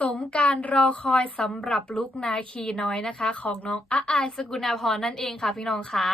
สมการรอคอยสำหรับลุกนาคีน้อยนะคะ ของน้องอาอายสกุณาพรนั่นเองค่ะพี่น้องคะ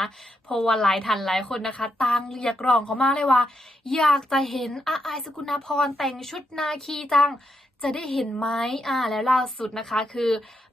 เพราะว่าหลายท่านหลายคนนะคะต่างเรียกร้องเขามากเลยว่า อยากจะเห็นอาอายสกุณาพรแต่งชุดนาคีจังจะได้เห็นไหมอ่า แล้วล่าสุดนะคะ คือ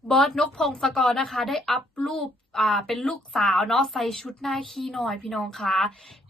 บอสนกพงศกรนะคะ ได้อัพรูป อ่า เป็นลูกสาวเนาะใส่ชุดนาคีหน่อยพี่น้องคะ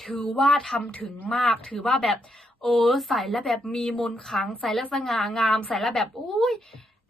ถือว่าทำถึงมาก ถือว่าแบบ โอ้ใส่แล้วแบบมีมนขัง ใส่แล้วสง่างาม ใส่แล้วแบบอุ้ย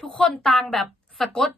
ทุกคนต่างแบบสะกด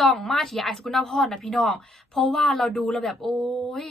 จ้องมาที่ไอสกุณาพรนะพี่น้อง เพราะว่าเราดูแล้วแบบโอ้ย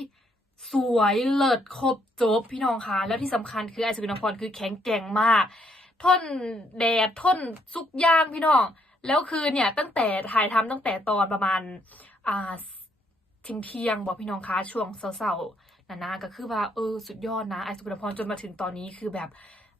สวยเลิศครบจบพี่น้องคะแล้วที่สำคัญคือไอสกุณาพรคือแข็งแกร่งมากทนแดดทนซุกย่างพี่น้อง แล้วคือเนี่ยตั้งแต่ถ่ายทำตั้งแต่ตอนประมาณอ่าเที่ยงเที่ยงบอกพี่น้องคะช่วงเสาๆ นะนะก็คือว่าเออสุดยอดนะไอสุกุณพรจนมาถึงตอนนี้คือแบบ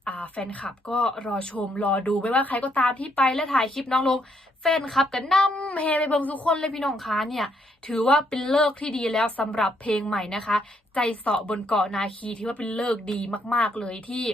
อ่าแฟนคลับก็รอชมรอดูไม่ว่าใครก็ตามที่ไปและถ่ายคลิปน้องลงแฟนคลับกันนำเฮไปเบิ่งทุกคนเลยพี่น้องคะเนี่ย ถือว่าเป็นเลิกที่ดีแล้วสำหรับเพลงใหม่นะคะ ใจเสาะบนเกาะนาคีที่ว่าเป็นเลิกดีมาก ๆเลยที่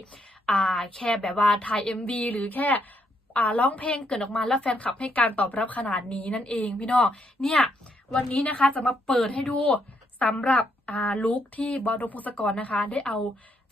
อ่าแค่แบบว่าถ่าย MV หรือแค่ร้องเพลงเกิดออกมาแล้วแฟนคลับให้การตอบรับขนาดนี้นั่นเองพี่น้องเนี่ยวันนี้นะคะจะมาเปิดให้ดูสำหรับ ลุคที่บอสดงพงศกรนะคะ ได้เอา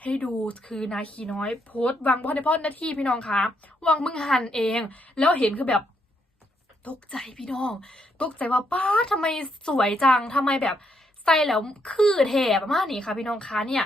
ให้ดูคือนาคีน้อยโพสต์วางบอลในพ่อหน้าที่พี่น้องคะวางมึงหันเอง แล้วเห็นคือแบบตกใจพี่น้อง ตกใจว่าป้าทำไมสวยจังทำไมแบบใส่แล้วคือแถบมากนี่ค่ะพี่น้องคะเนี่ย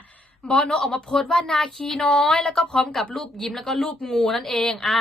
บอโนออกมาโพสต์ว่านาคีน้อย แล้วก็พร้อมกับรูปยิ้มแล้วก็รูปงูนั่นเอง อะ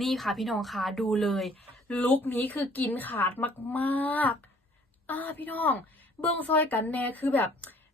นี่ค่ะพี่น้องคะดูเลยลุคนี้คือกินขาดมากๆ อ่าพี่น้อง เบื้องซอยกันแน่คือแบบ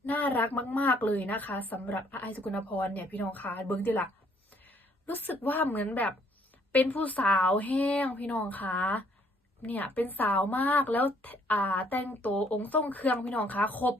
น่ารักมาก ๆเลยนะคะสำหรับไอายสกุณพรเนี่ยพี่น้องคะเบื้งที่ละรู้สึกว่าเหมือนแบบเป็นผู้สาวแห้งพี่น้องคะเนี่ยเป็นสาวมากแล้วอ่าแต่งตัวองค์ทรงเครื่องพี่น้องคะครบ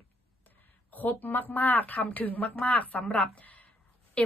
ครบมาก ๆทำถึงมาก ๆสำหรับ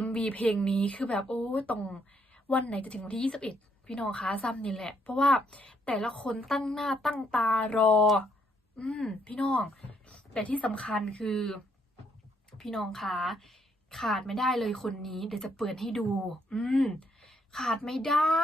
MV เพลงนี้คือแบบโอ้ตรงวันไหนจะถึงวันที่ 21 พี่น้องคะซ้ำนี่แหละ เพราะว่าแต่ละคนตั้งหน้าตั้งตารอ อืม พี่น้อง แต่ที่สำคัญคือ พี่น้องคะขาดไม่ได้เลยคนนี้ เดี๋ยวจะเปิดให้ดู อืม ขาดไม่ได้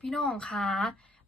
พี่น้องคะ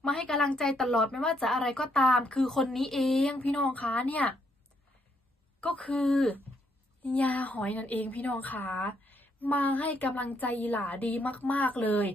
มาให้กำลังใจตลอดไม่ว่าจะอะไรก็ตาม คือคนนี้เอง พี่น้องคะเนี่ย ก็คือยาหอยนั่นเองพี่น้องคะมาให้กำลังใจหลาดีมาก ๆเลย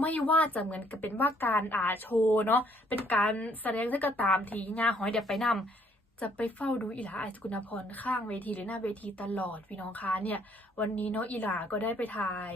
ไม่ว่าจะเหมือนกับเป็นว่าการอ่าโชเนาะเป็นการแสดงที่ก็ตามทียาหอยเดี๋ยวไปนำ จะไปเฝ้าดูอีหลาไอสกุณพรข้างเวทีหรือหน้าเวทีตลอดพี่น้องคะเนี่ยวันนี้เนาะอีหลาก็ได้ไปถ่าย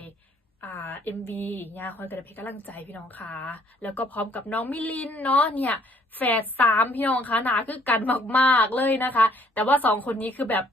อ่า MV ยาหอยกระเพกกำลังใจพี่น้องคะแล้วก็พร้อมกับน้องมิลินเนาะเนี่ยแฝดสามพี่น้องคะหนาคือกันมากๆเลยนะคะ แต่ว่าสองคนนี้คือแบบ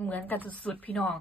เหมือนกันสุดๆพี่น้อง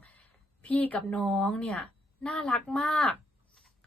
พี่กับน้องเนี่ยน่ารักมาก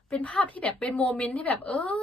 เป็นภาพที่แบบเป็นโมเมนต์ที่แบบเออ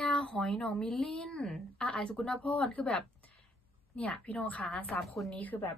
ยาหอยน้องมิลินอาไอายสกุณพรคือแบบ เนี่ยพี่น้องคะสามคนนี้คือแบบ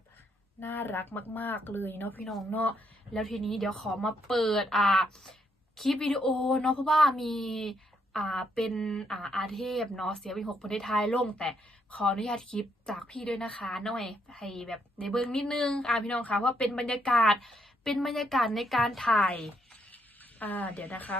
น่ารักมาก ๆ เลยเนาะพี่น้องเนาะแล้วทีนี้เดี๋ยวขอมาเปิดอ่าคลิปวิดีโอเนาะเพราะว่ามีอ่าเป็นอ่าอาเทพเนาะเสียวิหกประเทศไทยลง แต่ขออนุญาตคลิปจากพี่ด้วยนะคะหน่อยให้แบบในเบิ้งนิดนึงอ่าพี่น้องคะว่าเป็นบรรยากาศเป็นบรรยากาศในการถ่ายอ่าเดี๋ยวนะคะ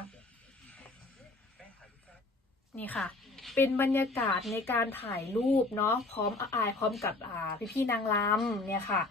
นี่ค่ะ เป็นบรรยากาศในการถ่ายรูปเนาะพร้อมอายพร้อมกับอ่าพี่ๆนางรำเนี่ยค่ะ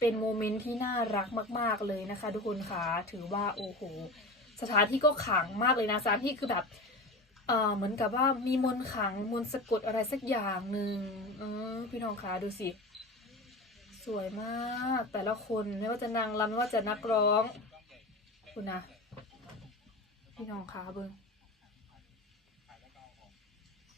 เป็นโมเมนต์ที่น่ารักมาก ๆ เลยนะคะ ทุกคนค่ะถือว่าโอ้โหสถานที่ก็ขังมากเลยนะสถานที่คือแบบเอ่อเหมือนกับว่ามีมนขังมนสะกดอะไรสักอย่างหนึ่งออพี่น้องคะดูสิ สวยมากแต่ละคนไม่ว่าจะนางรำไม่ว่าจะนักร้อง คุณนะพี่น้องคะเบิ้ง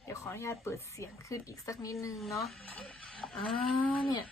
เดี๋ยวขออนุญาตเปิดเสียงขึ้นอีกสักนิดนึงเนาะอ่าเนี่ย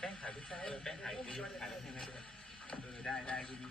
แป้งขายไม่ใช่เออแป้งขายดีขายแล้วใช่ไหมเออได้ได้ดีดี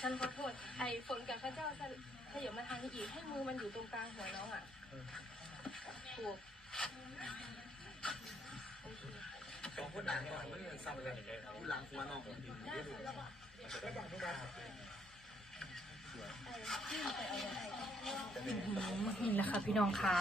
ฉันขอโทษไอ้ฝนกับพระเจ้าจะขยับมาทางนี้อีกให้มือมันอยู่ตรงกลางหัวน้องอะถูกสองคนหลังก่อนไม่ได้ซ้ำเลยผู้หลังหัวน้อง นี่แหละค่ะพี่น้องคะ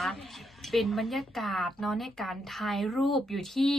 เป็นบรรยากาศเนาะในการถ่ายรูปอยู่ที่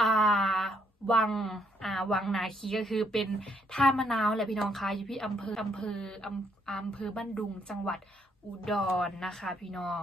อ่าวังอ่าวังนาคีก็คือเป็นท่ามะนาวแหละพี่น้องคะอยู่ที่อำเภออำเภออำอำเภอบ้านดุงจังหวัดอุดรนะคะ พี่น้อง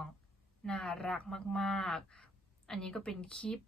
น่ารักมาก ๆ อันนี้ก็เป็นคลิป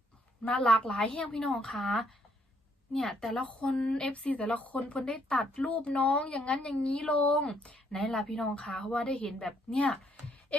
น่ารักหลายแห่งพี่น้องคะ เนี่ยแต่ละคน FC แต่ละคนเพิ่นได้ตัดรูปน้องอย่างนั้นอย่างนี้ลงไหนล่ะพี่น้องคะเพราะว่าได้เห็นแบบเนี่ย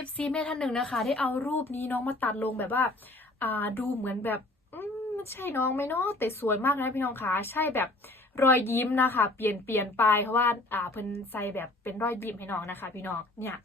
FC แม่ท่านหนึ่งนะคะ ได้เอารูปนี้น้องมาตัดลงแบบว่าอ่าดูเหมือนแบบอืมมันใช่น้องไหมเนาะแต่สวยมากนะพี่น้องคะใช่แบบรอยยิ้มนะคะ เปลี่ยนเปลี่ยนไปเพราะว่าอ่าเพิ่นใส่แบบเป็นรอยยิ้มให้น้องนะคะ พี่น้องเนี่ย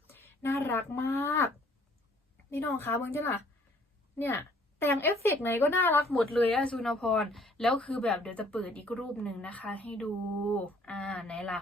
น่ารักมาก พี่น้องคะเบิ่งจ้ะล่ะเนี่ย แต่งเอฟเฟกต์ไหนก็น่ารักหมดเลยอะสุนพร แล้วคือแบบเดี๋ยวจะเปิดอีกรูปหนึ่งนะคะ ให้ดู อ่าไหนล่ะ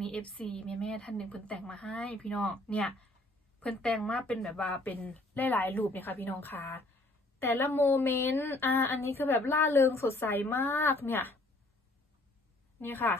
มีเอฟซีแม่แม่ท่านหนึ่งเพิ่นแต่งมาให้พี่น้อง เนี่ย เพิ่นแต่งมาเป็นแบบว่าเป็นหลายๆรูปเนี่ยค่ะพี่น้องคะแต่ละโมเมนต์ อ่า อันนี้คือแบบล่าเริงสดใสมากเนี่ย นี่ค่ะ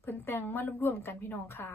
เพิ่นแต่งมารวมๆกันพี่น้องคะ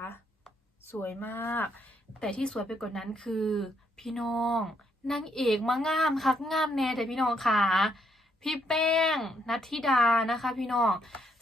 สวยมาก แต่ที่สวยไปกว่านั้นคือพี่น้อง นางเอกมางามคักงามแน่แต่พี่น้องคะพี่แป้งนัทธิดานะคะ พี่น้อง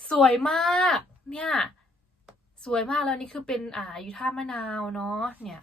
สวยมากเนี่ย สวยมากแล้วนี่คือเป็นอ่าอยู่ท่ามะนาวเนาะเนี่ย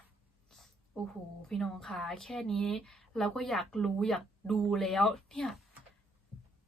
โอ้โหพี่น้องคะแค่นี้เราก็อยากรู้อยากดูแล้ว เนี่ย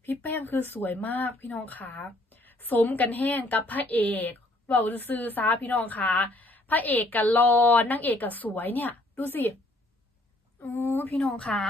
พี่แป้งคือสวยมากพี่น้องคะสมกันแห้งกับพระเอกเบาซื้อซาพี่น้องคะพระเอกกับรอนางเอกกับสวยเนี่ย ดูสิ อือพี่น้องคะ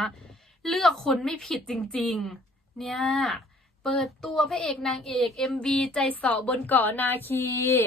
เลือกคนไม่ผิดจริง ๆ เนี่ย เปิดตัวพระเอกนางเอก MV ใจเสาะบนเกาะนาคี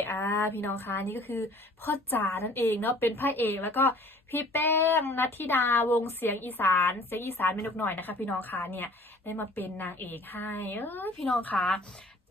อ่าพี่น้องคะนี่ก็คือพ่อจ๋านั่นเองเนาะเป็นพระเอกแล้วก็พี่แป้งนัทธิดาวงเสียงอีสาน เสียงอีสานไม่นกหน่อยนะคะ พี่น้องคะเนี่ยได้มาเป็นนางเอกให้เอ้ยพี่น้องคะ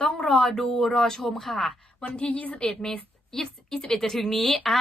ต้องรอดูรอชมค่ะ วันที่ 21 เม ษ20 21จะถึงนี้ อ่า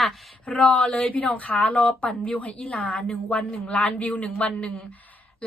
รอเลยพี่น้องคะรอปั่นวิวให้อีลาหนึ่งวันหนึ่งล้านวิวหนึ่งวันหนึ่ง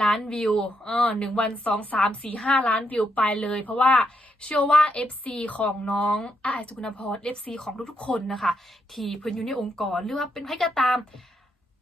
ล้านวิวเออหนึ่งวันสองสามสี่ห้าล้านวิวไปเลย เพราะว่าเชื่อว่า FC ของน้องอาไอสุกุณพร FC ของทุกๆคนนะคะ ที่เพิ่นอยู่ในองค์กรหรือว่าเป็นใครก็ตาม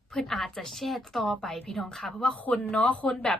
เพิ่นอาจจะแชร์ต่อไปพี่น้องคะเพราะว่าคนเนาะคนแบบ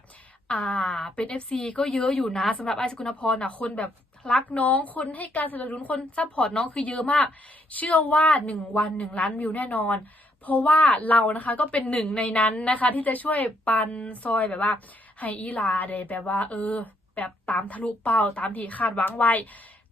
อ่าเป็น FC ก็เยอะอยู่นะสำหรับไอสุกุณพรอะคนแบบ รักน้องคนให้การสนับสนุนคนซัพพอร์ตน้องคือเยอะมาก เชื่อว่าหนึ่งวันหนึ่งล้านวิวแน่นอน เพราะว่าเรานะคะก็เป็นหนึ่งในนั้นนะคะ ที่จะช่วยปันซอยแบบว่าให้อีลาได้แบบว่า เออ แบบตามทะลุเป้าตามที่คาดหวังไว้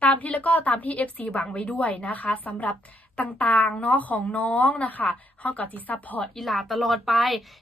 ตามที่แล้วก็ตามที่ FC หวังไว้ด้วยนะคะสำหรับต่างๆเนาะของน้องนะคะเฮากับจิซัพพอร์ตอีลาตลอดไป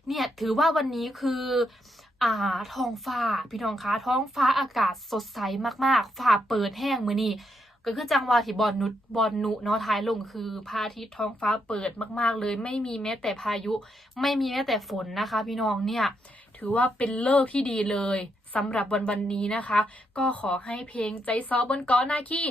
เนี่ยถือว่าวันนี้คือ อ่าท้องฟ้า พี่น้องคะท้องฟ้าอากาศสดใสมากๆฟ้าเปิดแห้งมือนี่ก็คือจังหวะที่บอลนุดบอลนุเนาะท้ายลงคือพระอาทิตย์ท้องฟ้าเปิดมาก ๆ เลย ไม่มีแม้แต่พายุ ไม่มีแม้แต่ฝนนะคะ พี่น้องเนี่ย ถือว่าเป็นเลิกที่ดีเลยสำหรับวันวันนี้นะคะ ก็ขอให้เพลงใจซอบนกาะนาคี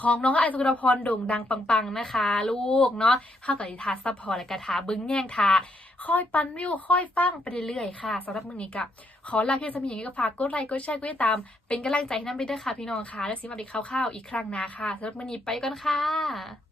ของน้องไอสุกรพรโด่งดังปังๆนะคะ ลูกเนาะเข้ากับอิทาซัพพอร์ตและกระถาบึ้งแง่งทาค่อยปันวิวค่อยฟังไปเรื่อยๆค่ะสำหรับมือนี้กับขอลาเพียงสมีอย่างนี้ก็ฝากกดไลค์กดแชร์กดติดตาม เป็นกำลังใจให้น้ำไปด้วยค่ะพี่น้องค่ะ และสิมาดีข่าวๆอีกครั้งนะค่ะสำหรับมือนี้ไปก่อนค่ะ